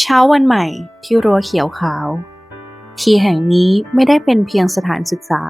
เช้าวันใหม่ที่รั้วเขียวขาว ที่แห่งนี้ไม่ได้เป็นเพียงสถานศึกษา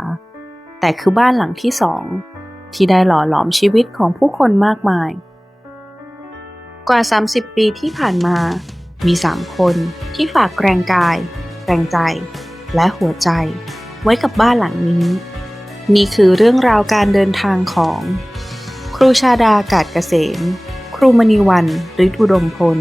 แต่คือบ้านหลังที่สอง ที่ได้หล่อหลอมชีวิตของผู้คนมากมาย กว่า 30 ปีที่ผ่านมา มี3คนที่ฝากแรงกาย แรงใจ และหัวใจ ไว้กับบ้านหลังนี้ นี่คือเรื่องราวการเดินทางของ ครูชาดากาดเกษม ครูมณีวันฤทธิอุดมพล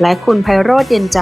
และคุณไพโรธเย็นใจ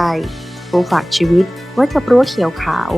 ครูฝากชีวิตไว้กับรั้วเขียวขาว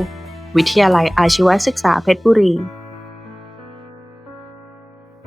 วิทยาลัยอาชีวศึกษาเพชรบุรี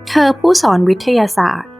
เธอผู้สอนวิทยาศาสตร์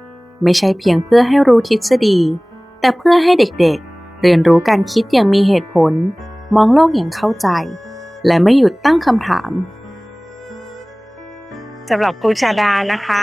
ไม่ใช่เพียงเพื่อให้รู้ทฤษฎี แต่เพื่อให้เด็กๆ เรียนรู้การคิดอย่างมีเหตุผล มองโลกอย่างเข้าใจ และไม่หยุดตั้งคำถามสำหรับครูชาดานะคะ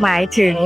หมายถึง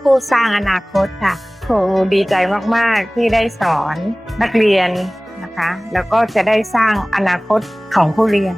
ผู้สร้างอนาคตค่ะ ครูดีใจมาก ๆ ที่ได้สอนนักเรียนนะคะ แล้วก็จะได้สร้างอนาคตของผู้เรียน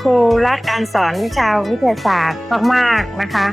ครูรักการสอนวิชาวิทยาศาสตร์มาก ๆ นะคะ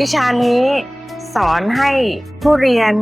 วิชานี้สอนให้ผู้เรียน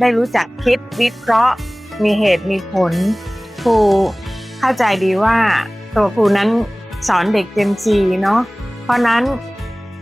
ได้รู้จักคิดวิเคราะห์ มีเหตุมีผล ครูเข้าใจดีว่าตัวครูนั้นสอนเด็กเจนซีเนาะเพราะนั้น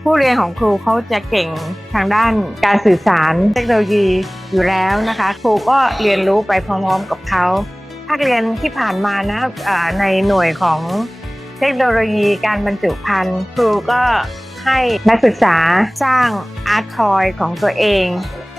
ผู้เรียนของครูเขาจะเก่งทางด้านการสื่อสารเทคโนโลยีอยู่แล้วนะคะ ครูก็เรียนรู้ไปพร้อมๆกับเขาภาคเรียนที่ผ่านมานะในหน่วยของเทคโนโลยีการบรรจุภัณฑ์ครูก็ให้นักศึกษาสร้างอาร์ตทอยของตัวเอง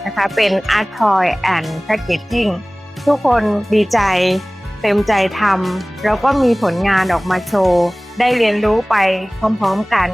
นะคะเป็นอาร์ตทอยแอนด์แพคเกจจิ้งทุกคนดีใจเต็มใจทำแล้วก็มีผลงานออกมาโชว์ ได้เรียนรู้ไปพร้อมๆกัน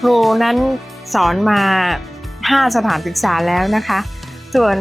ครูนั้นสอนมา 5 สถานศึกษาแล้วนะคะ ส่วน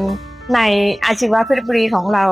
ในอาชีวะเพชรบุรีของเรา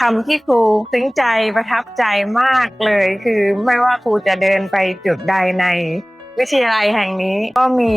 คำที่ครูซึ้งใจประทับใจมากเลย คือไม่ว่าครูจะเดินไปจุดใดในวิทยาลัยแห่งนี้ก็มี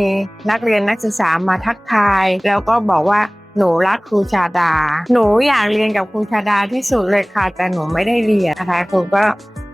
นักเรียนนักศึกษามาทักทาย แล้วก็บอกว่าหนูรักครูชาดา หนูอยากเรียนกับครูชาดาที่สุดเลยค่ะแต่หนูไม่ได้เรียนนะคะครูก็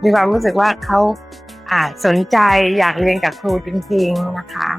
มีความรู้สึกว่าเขาอาสนใจอยากเรียนกับครูจริง ๆนะคะ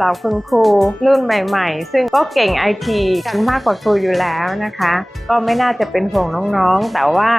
เราคุณครูรุ่นใหม่ ๆ ซึ่งก็เก่งไอทีกันมากกว่าครูอยู่แล้วนะคะ ก็ไม่น่าจะเป็นห่วงน้องๆ แต่ว่า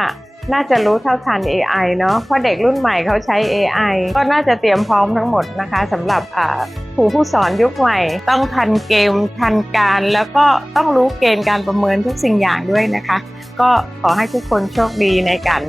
น่าจะรู้เท่าทัน AI เนาะเพราะเด็กรุ่นใหม่เขาใช้ AI ก็น่าจะเตรียมพร้อมทั้งหมดนะคะสำหรับอ่าครูผู้สอนยุคใหม่ ต้องทันเกมทันการ แล้วก็ต้องรู้เกณฑ์การประเมินทุกสิ่งอย่างด้วยนะคะ ก็ขอให้ทุกคนโชคดีในการ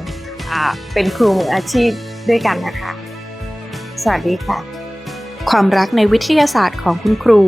เป็นครูมืออาชีพด้วยกันนะคะ สวัสดีค่ะ ความรักในวิทยาศาสตร์ของคุณครู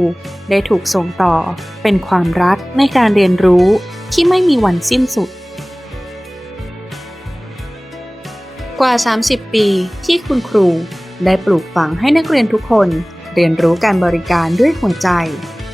ได้ถูกส่งต่อ เป็นความรักในการเรียนรู้ที่ไม่มีวันสิ้นสุด กว่า 30 ปีที่คุณครู ได้ปลูกฝังให้นักเรียนทุกคน เรียนรู้การบริการด้วยหัวใจ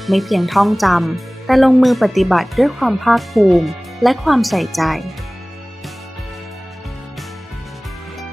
ไม่เพียงท่องจำแต่ลงมือปฏิบัติด้วยความภาคภูมิ และความใส่ใจ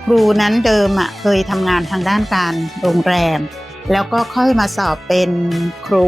ครูนั้นเดิมอะเคยทำงานทางด้านการโรงแรม แล้วก็ค่อยมาสอบเป็นครู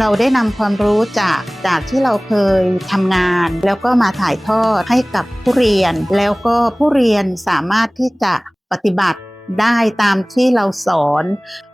เราได้นำความรู้จากจากที่เราเคยทำงาน แล้วก็มาถ่ายทอดให้กับผู้เรียน แล้วก็ผู้เรียนสามารถที่จะปฏิบัติได้ตามที่เราสอน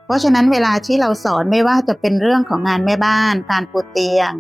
เพราะฉะนั้นเวลาที่เราสอนไม่ว่าจะเป็นเรื่องของงานแม่บ้าน การปูเตียง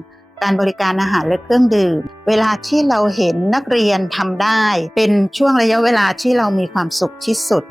การบริการอาหารและเครื่องดื่ม เวลาที่เราเห็นนักเรียนทำได้ เป็นช่วงระยะเวลาที่เรามีความสุขที่สุด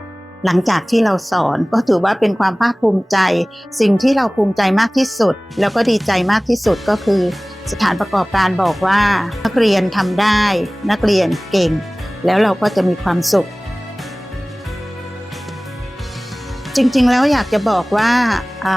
หลังจากที่เราสอนก็ถือว่าเป็นความภาคภูมิใจ สิ่งที่เราภูมิใจมากที่สุด แล้วก็ดีใจมากที่สุดก็คือ สถานประกอบการบอกว่านักเรียนทำได้ นักเรียนเก่ง แล้วเราก็จะมีความสุข จริงๆแล้วอยากจะบอกว่า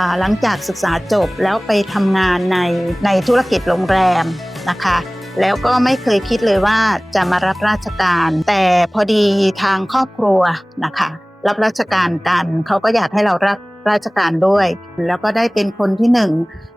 าหลังจากศึกษาจบแล้วไปทำงานในในธุรกิจโรงแรมนะคะแล้วก็ไม่เคยคิดเลยว่าจะมารับราชการ แต่พอดีทางครอบครัวนะคะ รับราชการกันเขาก็อยากให้เรารับราชการด้วย แล้วก็ได้เป็นคนที่หนึ่ง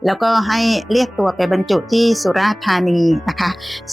แล้วก็ให้เรียกตัวไปบรรจุที่สุราษฎร์ธานีนะคะ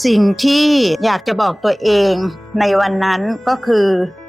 สิ่งที่อยากจะบอกตัวเองในวันนั้นก็คือ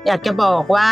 อยากจะบอกว่า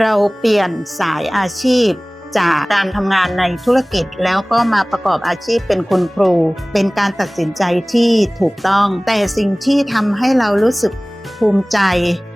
เราเปลี่ยนสายอาชีพจากการทำงานในธุรกิจแล้วก็มาประกอบอาชีพเป็นคุณครู เป็นการตัดสินใจที่ถูกต้อง แต่สิ่งที่ทำให้เรารู้สึก ภูมิใจ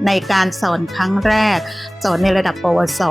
ในการสอนครั้งแรก สอนในระดับปวส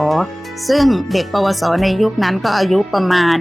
ซึ่งเด็กปวส ในยุคนั้นก็อายุประมาณ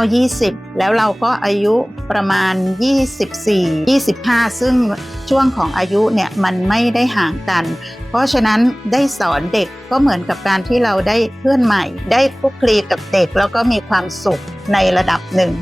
19-20 แล้วเราก็อายุประมาณ 24-25 ซึ่งช่วงของอายุเนี่ยมันไม่ได้ห่างกัน เพราะฉะนั้นได้สอนเด็กก็เหมือนกับการที่เราได้เพื่อนใหม่ ได้คลุกคลีกับเด็กแล้วก็มีความสุขในระดับหนึ่ง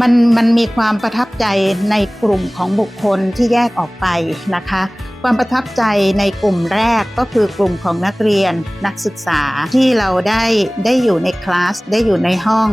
มันมันมีความประทับใจในกลุ่มของบุคคลที่แยกออกไปนะคะ ความประทับใจในกลุ่มแรกก็คือกลุ่มของนักเรียนนักศึกษาที่เราได้ได้อยู่ในคลาสได้อยู่ในห้อง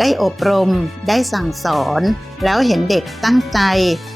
ได้อบรม ได้สั่งสอน แล้วเห็นเด็กตั้งใจ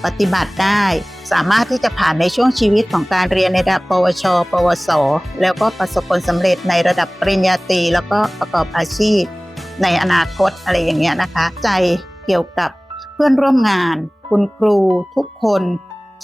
ปฏิบัติได้ สามารถที่จะผ่านในช่วงชีวิตของการเรียนในระดับ ปวช ปวส แล้วก็ประสบผลสำเร็จในระดับปริญญาตรีแล้วก็ประกอบอาชีพในอนาคตอะไรอย่างเงี้ยนะคะ ใจ เกี่ยวกับเพื่อนร่วมงาน คุณครูทุกคน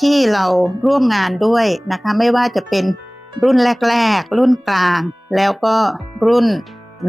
ที่เราร่วมงานด้วยนะคะไม่ว่าจะเป็นรุ่นแรก ๆ รุ่นกลาง แล้วก็รุ่น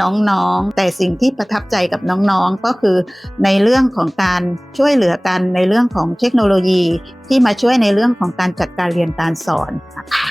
น้องๆ แต่สิ่งที่ประทับใจกับน้องๆ ก็คือในเรื่องของการช่วยเหลือกันในเรื่องของเทคโนโลยี ที่มาช่วยในเรื่องของการจัดการเรียนการสอนนะคะ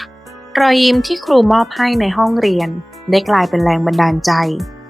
รอยยิ้มที่ครูมอบให้ในห้องเรียน ได้กลายเป็นแรงบันดาลใจ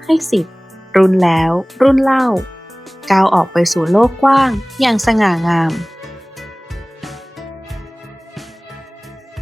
ให้สิทธิ์รุ่นแล้วรุ่นเล่า ก้าวออกไปสู่โลกกว้างอย่างสง่างาม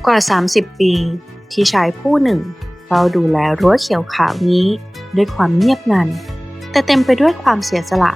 กว่า 30 ปี ที่ชายผู้หนึ่งเฝ้าดูแลรั้วเขียวขาวนี้ด้วยความเงียบงัน แต่เต็มไปด้วยความเสียสละ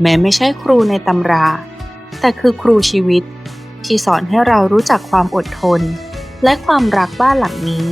แม้ไม่ใช่ครูในตำรา แต่คือครูชีวิตที่สอนให้เรารู้จักความอดทน และความรักบ้านหลังนี้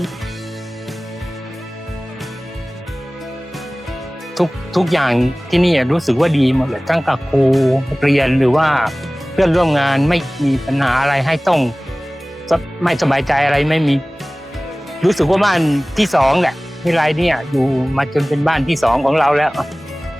ทุกอย่างที่นี่รู้สึกว่าดีหมดเลยตั้งแต่ครูเรียนหรือว่าเพื่อนร่วมงานไม่มีปัญหาอะไรให้ต้องไม่สบายใจอะไรไม่มี รู้สึกว่าบ้านที่สองแหละที่ไรเนี่ยอยู่มาจนเป็นบ้านที่สองของเราแล้ว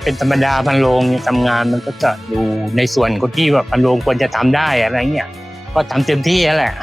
เป็นธรรมดาพันโรงเนี่ยทำงานมันก็จะอยู่ในส่วนคนที่ว่าพันโรงควรจะทำได้อะไรเงี้ยก็ทำเต็มที่แล้วแหละ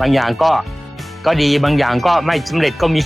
บางอย่างก็ก็ดีบางอย่างก็ไม่สำเร็จก็มี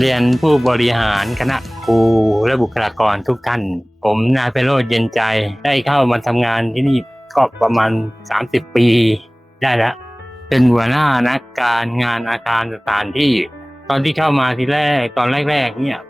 เรียนผู้บริหารคณะครูและบุคลากรทุกท่าน ผมนายไพโรจน์เย็นใจได้เข้ามาทำงานที่นี่ก็ประมาณ 30 ปีได้แล้ว เป็นหัวหน้านักการงานอาคารสถานที่ ตอนที่เข้ามาทีแรกตอนแรกๆเนี่ย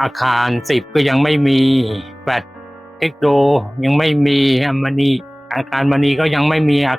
อาคารสิบก็ยังไม่มีแฟลตเทคโดยังไม่มีมณีอาคารมณีก็ยังไม่มีอา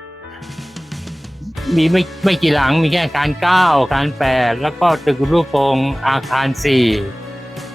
มีไม่ไม่กี่หลังมีแค่อาคารเก้าอาคารแปดแล้วก็ตึกรูปโปรงอาคารสี่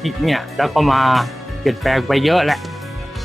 ที่เนี่ยแล้วก็มาเปลี่ยนแปลงไปเยอะแหละ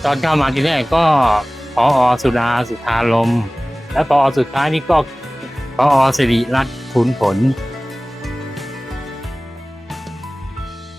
ตอนเข้ามาทีแรกก็พออสุดาสุธาลม แล้วพอสุดท้ายนี่ก็พอสิริรัตน์ขุนผล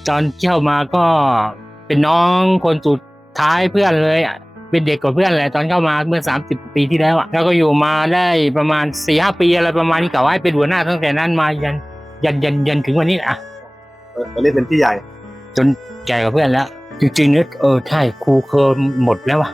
ตอนเข้ามาก็เป็นน้องคนสุดท้ายเพื่อนเลยอะ เป็นเด็กกว่าเพื่อนแหละตอนเข้ามาเมื่อ 30 ปีที่แล้วอะแล้วก็อยู่มาได้ประมาณ4ีหปีอะไรประมาณนี้กะว่าให้เป็นหัวหน้าตั้งแต่นั้นมายันยันยันยันถึงวันนี้อะเออตอนนี้เป็นพี่ใหญ่ จนแก่กับเพื่อนแล้ว จริงๆเนี่ยเออใช่ครูเคยหมดแล้วว่ะ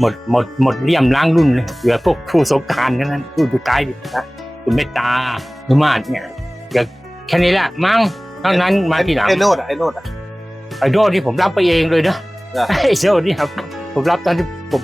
หมดหมดหมดเลี่ยมล้างรุ่นเลยเหลือพวกครูสงกรารแค่นั้นรุ่นสุดท้ายดินะคุณเมตตานุมาตเนี่ยอย่าแค่นี้แหละมั้งเท่านั้นมาทีหลังไอ้โนดอะไอ้โนดอะไอ้โดที่ผมรับไปเองเลยนะเหรอไอ้โดนี่ครับ ผมรับตอนที่ผม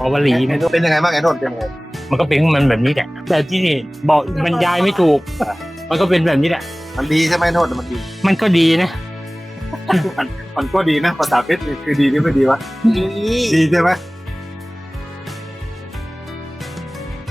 อวลีนะไอ้โนดเป็นยังไงบ้างไอ้โนดเป็นยังไงมันก็เป็นของมันแบบนี้แหละแต่ที่นี่บอกบรรยายไม่ถูก มันก็เป็นแบบนี้แหละ มันดีใช่ไหมไอ้โนดมันดี มันก็ดีนะ มันมันก็ดีนะภาษาเพชรนี่คือดีหรือไม่ดีวะดีใช่ไหม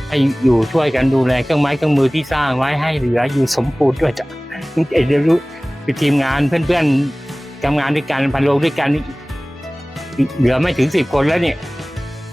ให้อยู่ช่วยกันดูแลเครื่องไม้เครื่องมือที่สร้างไว้ให้เหลืออยู่สมบูรณ์ด้วยจ้ะไอ้เดี๋ยวรู้เป็นทีมงานเพื่อนๆทำงานด้วยกันพันโลงด้วยกันนี่ เหลือไม่ถึงสิบคนแล้วเนี่ย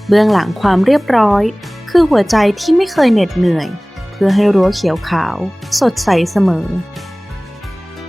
เบื้องหลังความเรียบร้อย คือหัวใจที่ไม่เคยเหน็ดเหนื่อย เพื่อให้รั้วเขียวขาว สดใสเสมอ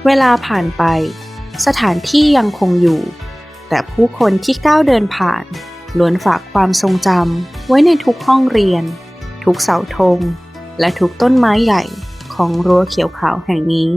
เวลาผ่านไป สถานที่ยังคงอยู่ แต่ผู้คนที่ก้าวเดินผ่านล้วนฝากความทรงจำไว้ในทุกห้องเรียน ทุกเสาธง และทุกต้นไม้ใหญ่ของรั้วเขียวขาวแห่งนี้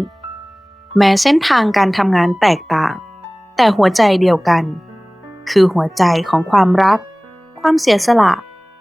แม้เส้นทางการทำงานแตกต่าง แต่หัวใจเดียวกัน คือหัวใจของความรัก ความเสียสละ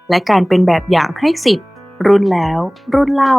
และการเป็นแบบอย่างให้สิทธิ์ รุ่นแล้ว รุ่นเล่า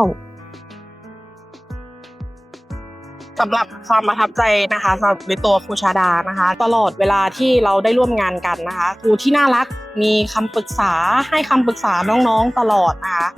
สำหรับความประทับใจนะคะสำหรับในตัวครูชาดานะคะ ตลอดเวลาที่เราได้ร่วมงานกันนะคะครูที่น่ารักมีคำปรึกษาให้คำปรึกษาน้องๆตลอดนะคะ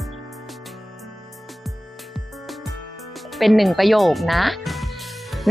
เป็นหนึ่งประโยคนะ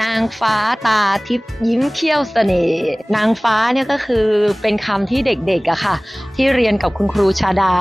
นางฟ้าตาทิพยิ้มเขี้ยวเสน่ห์นางฟ้าเนี่ยก็คือเป็นคำที่เด็กๆอะค่ะ ที่เรียนกับคุณครูชาดา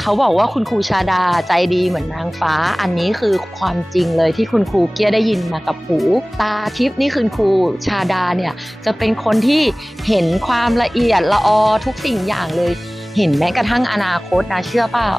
เขาบอกว่าคุณครูชาดาใจดีเหมือนนางฟ้า อันนี้คือความจริงเลยที่คุณครูเกี้ยได้ยินมากับหู ตาทิพย์นี่คือครูชาดาเนี่ยจะเป็นคนที่เห็นความละเอียดละออทุกสิ่งอย่างเลย เห็นแม้กระทั่งอนาคตนะเชื่อเปล่า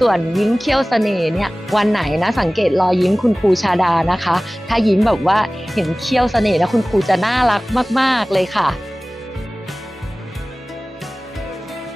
ส่วนยิ้มเขี้ยวเสน่ห์เนี่ยวันไหนนะสังเกตรอยยิ้มคุณครูชาดานะคะ ถ้ายิ้มแบบว่าเห็นเขี้ยวเสน่ห์นะคุณครูจะน่ารักมาก ๆเลยค่ะ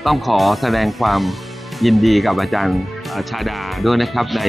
ต้องขอแสดงความยินดีกับอาจารย์ชาดาด้วยนะครับใน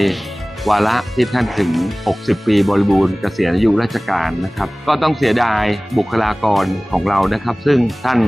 วาระที่ท่านถึง 60 ปีบริบูรณ์เกษียณอายุราชการนะครับ ก็ต้องเสียดายบุคลากรของเรานะครับ ซึ่งท่าน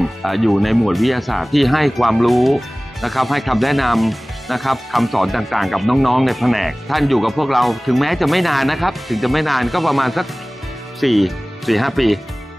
อยู่ในหมวดวิทยาศาสตร์ที่ให้ความรู้นะครับ ให้คำแนะนำ นะครับคำสอนต่างๆ กับน้องๆในแผนก ท่านอยู่กับพวกเราถึงแม้จะไม่นานนะครับ ถึงจะไม่นานก็ประมาณสัก4 4 5 ปี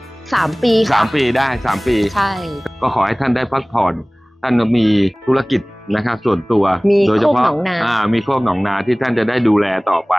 3ปีค่ะ3 ปีได้ 3 ปี ใช่ ก็ขอให้ท่านได้พักผ่อน ท่านมีธุรกิจนะครับส่วนตัวมีโดยเฉโคกพาะหนองนา อ่ามีโคกหนองนาที่ท่านจะได้ดูแลต่อไป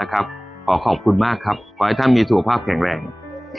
นะครับ ขอขอบคุณมากครับ ขอให้ท่านมีสุขภาพแข็งแรง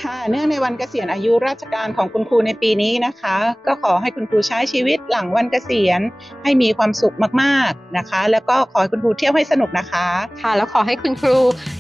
ค่ะเนื่องในวันเกษียณอายุราชการของคุณครูในปีนี้นะคะ ก็ขอให้คุณครูใช้ชีวิตหลังวันเกษียณ ให้มีความสุขมากๆนะคะ แล้วก็ขอให้คุณครูเที่ยวให้สนุกนะคะ ค่ะ แล้วขอให้คุณครู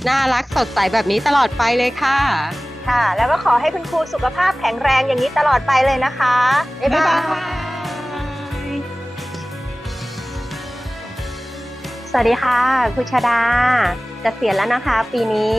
น่ารักสดใสแบบนี้ตลอดไปเลยค่ะ ค่ะ แล้วก็ขอให้คุณครูสุขภาพแข็งแรงอย่างนี้ตลอดไปเลยนะคะบ๊ายบายสวัสดีค่ะครูชาดาเกษียณแล้วนะคะ ปีนี้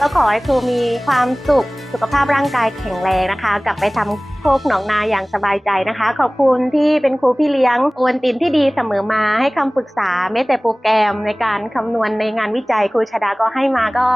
ก็ขอให้ครูมีความสุข สุขภาพร่างกายแข็งแรงนะคะ กลับไปทำโคกหนองนาอย่างสบายใจนะคะ ขอบคุณที่เป็นครูพี่เลี้ยงโอนตินที่ดีเสมอมาให้คำปรึกษาแม้แต่โปรแกรมในการคำนวณในงานวิจัยครูชาดาก็ให้มาก็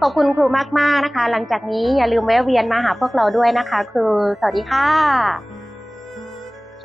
ขอบคุณครูมากๆนะคะ หลังจากนี้อย่าลืมแวะเวียนมาหาพวกเราด้วยนะคะ ครูสวัสดีค่ะ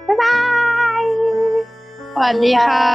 บ๊ายบายสวัสดีค่ะ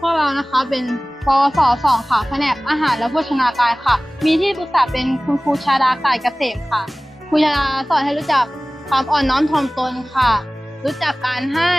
พวกเรานะคะเป็น ปวสสองค่ะ แผนกอาหารและโภชนาการค่ะ มีที่ปรึกษาเป็นคุณครูชาดากายเกษมค่ะ ครูชาดาสอนให้รู้จักความอ่อนน้อมถ่อมตนค่ะ รู้จักการให้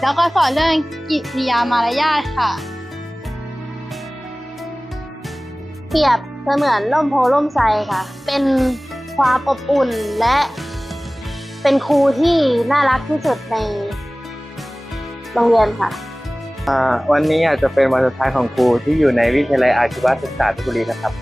แล้วก็สอนเรื่องกิริยามารยาทค่ะ เปรียบเสมือนร่มโพล่มไทรค่ะ เป็นความอบอุ่นและเป็นครูที่น่ารักที่สุดในโรงเรียนค่ะ วันนี้อาจจะเป็นวันสุดท้ายของครูที่อยู่ในวิทยาลัยอาชีวศึกษาเพชรบุรีนะครับ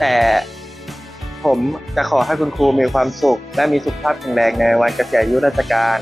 แต่ผมจะขอให้คุณครูมีความสุข และมีสุขภาพแข็งแรงในวันเกษียณอายุราชการ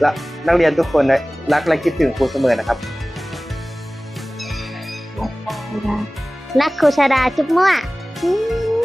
และนักเรียนทุกคนรักและคิดถึงครูเสมอนะครับ รักครูชาดาจุ๊บมั่วอื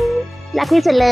มรักที่สุดเลย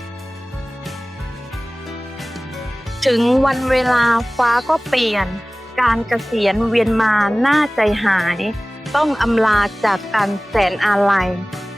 ถึงวันเวลาฟ้าก็เปลี่ยน การเกษียณเวียนมาหน้าใจหาย ต้องอำลาจากกันแสนอาลัย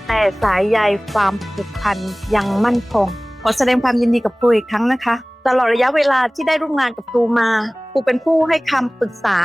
แต่สายใยความผูกพันยังมั่นคง ขอแสดงความยินดีกับครูอีกครั้งนะคะ ตลอดระยะเวลาที่ได้ร่วมงานกับครูมาครูเป็นผู้ให้คำปรึกษา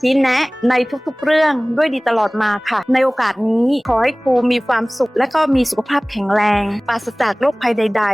ชี้แนะในทุกๆเรื่องด้วยดีตลอดมาค่ะ ในโอกาสนี้ขอให้ครูมีความสุข และก็มีสุขภาพแข็งแรงปราศจากโรคภัยใด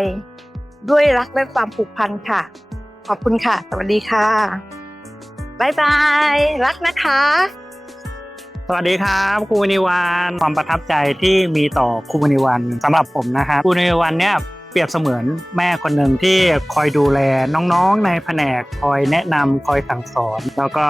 ๆ ด้วยรักและความผูกพันค่ะ ขอบคุณค่ะ สวัสดีค่ะ บายบาย รักนะคะ สวัสดีครับครูวนิวันความประทับใจที่มีต่อครูวนิวันสำหรับผมนะครับครูวนิวันเนี่ยเปรียบเสมือนแม่คนหนึ่งที่คอยดูแลน้องๆ ในแผนกคอยแนะนำคอยสั่งสอน แล้วก็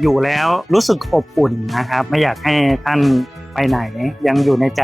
อยู่แล้วรู้สึกอบอุ่นนะครับ ไม่อยากให้ท่านไปไหน ยังอยู่ในใจ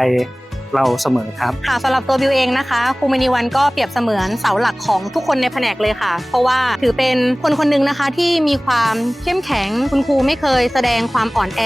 เราเสมอครับค่ะสำหรับตัวบิวเองนะคะครูมณีวันก็เปรียบเสมือนเสาหลักของทุกคนในแผนกเลยค่ะ เพราะว่าถือเป็นคนคนหนึ่งนะคะที่มีความเข้มแข็งคุณครูไม่เคยแสดงความอ่อนแอ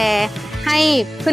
ให้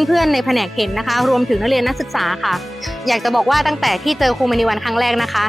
เพื่อนๆในแผนกเห็นนะคะ รวมถึงนักเรียนนักศึกษาค่ะ อยากจะบอกว่าตั้งแต่ที่เจอครูมณีวันครั้งแรกนะคะ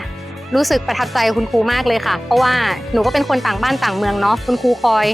รู้สึกประทับใจคุณครูมากเลยค่ะ เพราะว่าหนูก็เป็นคนต่างบ้านต่างเมืองเนาะคุณครูคอย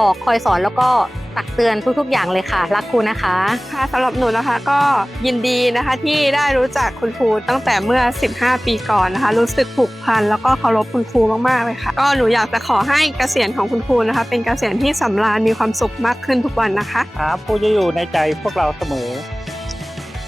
บอกคอยสอนแล้วก็ ตักเตือนทุกๆ อย่างเลยค่ะ รักครูนะคะค่ะสำหรับหนูนะคะก็ยินดีนะคะที่ได้รู้จักคุณครูตั้งแต่เมื่อ 15 ปีก่อนนะคะ รู้สึกผูกพันแล้วก็เคารพคุณครูมากๆเลยค่ะ ก็หนูอยากจะขอให้เกษียณของคุณครูนะคะ เป็นเกษียณที่สำราญมีความสุขมากขึ้นทุกวันนะคะครับครูจะอยู่ในใจพวกเราเสมอ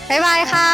บ๊ายบายค่ะ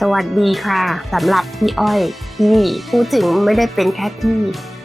สสวัสดีค่ะสำหรับพี่อ้อยที่พูดถึงไม่ได้เป็นแค่พี่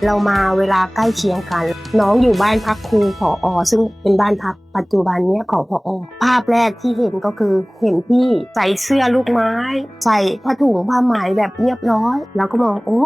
เรามาเวลาใกล้เคียงกัน น้องอยู่บ้านพักครูผออซึ่งเป็นบ้านพักปัจจุบันเนี้ยของผออภาพแรกที่เห็นก็คือเห็นพี่ใส่เสื้อลูกไม้ ใส่ผ้าถุงผ้าไหมแบบเรียบร้อย แล้วก็มองโอ้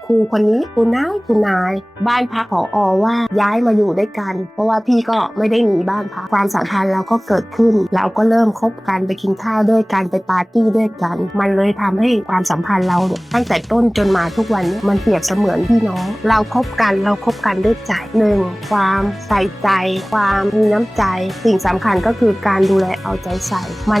รูคนนี้คุณนายคุณนาย บ้านพักผออว่าย้ายมาอยู่ด้วยกัน เพราะว่าพี่ก็ไม่ได้หนีบ้านพักความสัมพันธ์เราก็เกิดขึ้น เราก็เริ่มคบกันไปกินข้าวด้วยกันไปปาร์ตี้ด้วยกัน มันเลยทำให้ความสัมพันธ์เราเนี่ยตั้งแต่ต้นจนมาทุกวันนี้มันเปรียบเสมือนพี่น้อง เราคบกันเราคบกันด้วยใจหนึ่งความใส่ใจ ความมีน้ำใจ สิ่งสำคัญก็คือการดูแลเอาใจใส่ มัน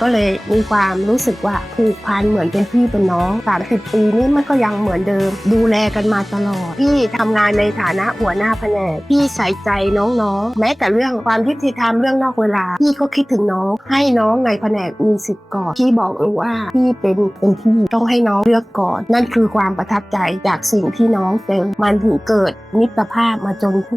ก็เลยมีความรู้สึกว่าผูกพันเหมือนเป็นพี่เป็นน้อง30ปีนี้มันก็ยังเหมือนเดิม ดูแลกันมาตลอดพี่ทำงานในฐานะหัวหน้าแผนกพี่ใส่ใจน้องๆ แม้แต่เรื่องความยุติธรรมเรื่องนอกเวลาพี่ก็คิดถึงน้อง ให้น้องในแผนกมีสิทธิ์ก่อนพี่บอกเลยว่าพี่เป็นเป็นพี่ต้องให้น้องเลือกก่อน นั่นคือความประทับใจจากสิ่งที่น้องเป็นมันถึงเกิดมิตรภาพมาจนทุ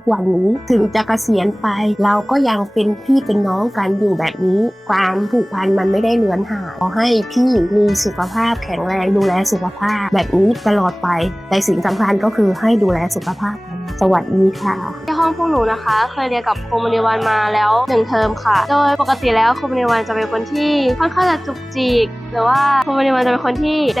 กวันนี้ถึงจะเกษียณไป เราก็ยังเป็นพี่เป็นน้องกันอยู่แบบนี้ ความผูกพันมันไม่ได้เลือนหายขอให้พี่มีสุขภาพแข็งแรงดูแลสุขภาพ แบบนี้ตลอดไปแต่สิ่งสำคัญก็คือให้ดูแลสุขภาพ สวัสดีค่ะ ที่ห้องพวกหนูนะคะ เคยเรียนกับครูมณีวันมาแล้วหนึ่งเทอมค่ะ โดยปกติแล้วครูมณีวันจะเป็นคนที่ค่อนข้างจะจุกจิก หรือว่าครูมณีวันจะเป็นคนที่ใจ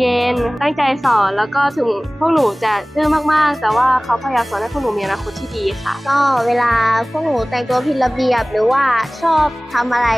เย็น ตั้งใจสอน แล้วก็ถึงพวกหนูจะดื้อมากๆ แต่ว่าเขาพยายามสอนให้พวกหนูมีอนาคตที่ดีค่ะ ก็เวลาพวกหนูแต่งตัวผิดระเบียบ หรือว่าชอบทำอะไร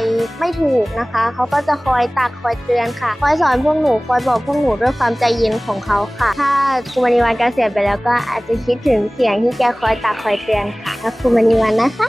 ไม่ถูกนะคะ เขาก็จะคอยตักคอยเตือนค่ะ คอยสอนพวกหนู คอยบอกพวกหนูด้วยความใจเย็นของเขาค่ะ ถ้าครูมณีวันเกษียณไปแล้วก็อาจจะคิดถึงเสียงที่แกคอยตักคอยเตือนค่ะแล้วครูมณีวันนะคะ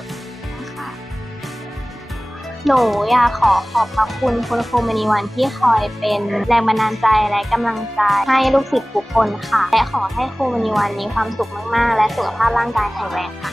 หนูอยากขอขอบพระคุณคุณครูมณีวันที่คอยเป็นแรงบันดาลใจและกำลังใจ ให้ลูกศิษย์ทุกคนค่ะ และขอให้ครูมณีวันมีความสุขมากๆ และสุขภาพร่างกายแข็งแรงค่ะ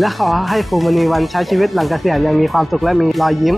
และขอให้ครูมณีวันใช้ชีวิตหลังเกษียณยังมีความสุขและมีรอยยิ้ม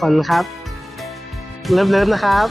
คนครับ เลิฟๆนะครับ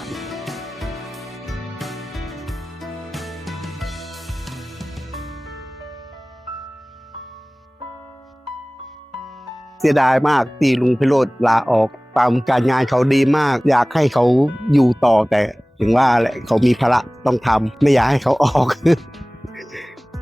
เสียดายมากที่ลุงพิโรธลาออกตามการงานเขาดีมาก อยากให้เขาอยู่ต่อแต่ถึงว่าแหละเขามีภาระต้องทำไม่อยากให้เขาออก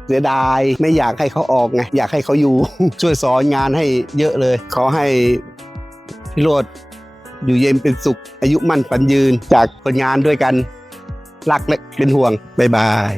เสียดายไม่อยากให้เขาออกไงอยากให้เขาอยู่ ช่วยสอนงานให้เยอะเลย ขอให้พิโรธอยู่เย็นเป็นสุข อายุมั่นปันยืนจากคนงานด้วยกันรักและเป็นห่วงบ๊ายบาย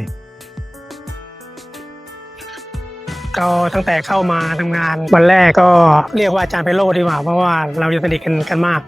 ก็ตั้งแต่เข้ามาทำงาน วันแรกก็เรียกว่าอาจารย์ไพโรธดีกว่าเพราะว่าเราจะสนิทกันกันมาก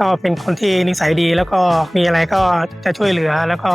ก็เป็นคนที่นิสัยดีแล้วก็มีอะไรก็จะช่วยเหลือแล้วก็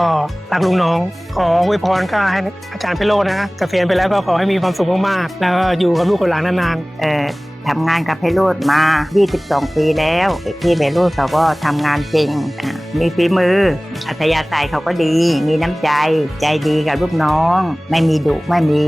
รักลูกน้อง ขออวยพรก็ให้อาจารย์ไพโรธนะเกษียณไปแล้วก็ขอให้มีความสุขมากๆแล้วก็อยู่กับลูกกับหลานนานๆเอ่อ ทำงานกับไพโรดมา 22 ปีแล้วพี่ไพโรดเขาก็ทำงานเก่งมีฝีมือ อัธยาศัยเขาก็ดี มีน้ำใจ ใจดีกับลูกน้อง ไม่มีดุ ไม่มี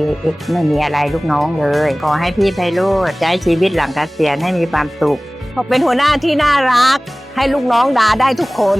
ไม่มีอะไรลูกน้องเลย ขอให้พี่ไพโรดใช้ชีวิตหลังเกษียณให้มีความสุขเขาเป็นหัวหน้าที่น่ารัก ให้ลูกน้องด่าได้ทุกคน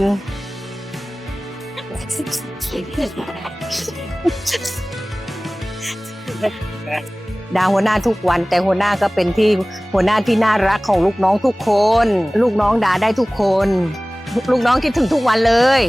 ด่าหัวหน้าทุกวัน แต่หัวหน้าก็เป็นที่หัวหน้าที่น่ารักของลูกน้องทุกคน ลูกน้องด่าได้ทุกคน ลูกน้องคิดถึงทุกวันเลย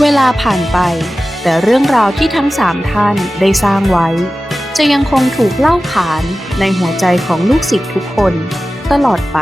เวลาผ่านไป แต่เรื่องราวที่ทั้งสามท่านได้สร้างไว้ จะยังคงถูกเล่าขานในหัวใจของลูกศิษย์ทุกคนตลอดไป